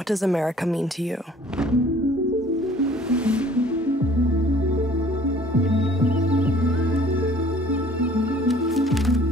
What does America mean to you?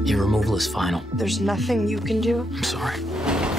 Your removal is final. There's nothing you can do. I'm sorry.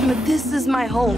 But this is my home.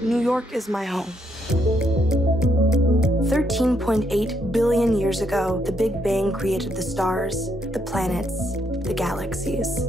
New York is my home. 13.8 billion years ago, the Big Bang created the stars, the planets, the galaxies.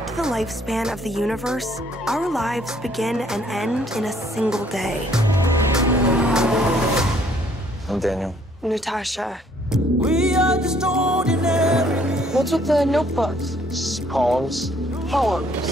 Compared to the lifespan of the universe, our lives begin and end in a single day. I'm Daniel. Natasha, We are just ordinary. what's with the notebooks? Just poems. Poems.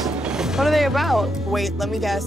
What are they about? Wait, let me guess.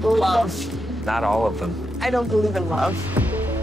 Love. Not all of them. I don't believe in love.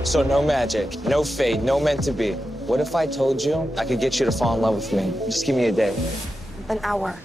So no magic, no fate, no meant to be. What if I told you I could get you to fall in love with me? Just give me a day. An hour.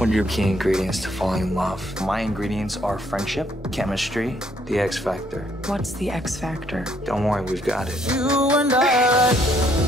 What are your key ingredients to falling in love? My ingredients are friendship, chemistry, The X Factor. What's the X factor? Don't worry, we've got it. You and I,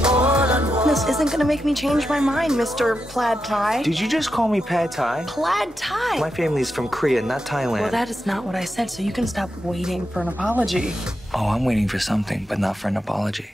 more than one. This isn't gonna make me change my mind, Mr. Plaid Tie. Did you just call me Pad Thai? Plaid Tie. My family's from Korea, not Thailand. Well, that is not what I said, so you can stop waiting for an apology. Oh, I'm waiting for something, but not for an apology.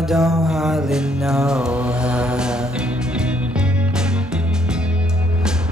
I don't hardly know her.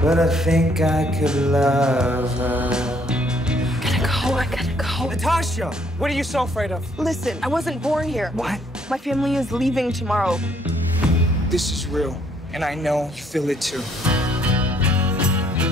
But I think I could love her. Gotta go, I gotta go. Natasha, what are you so afraid of? Listen, I wasn't born here. What? My family is leaving tomorrow. This is real, and I know you feel it too.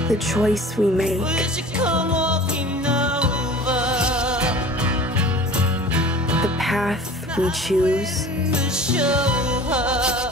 The choice we make the path we choose,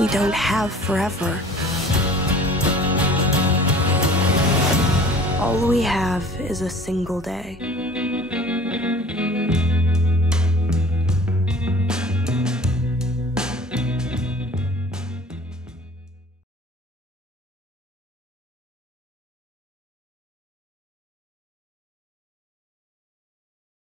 we don't have forever. All we have is a single day.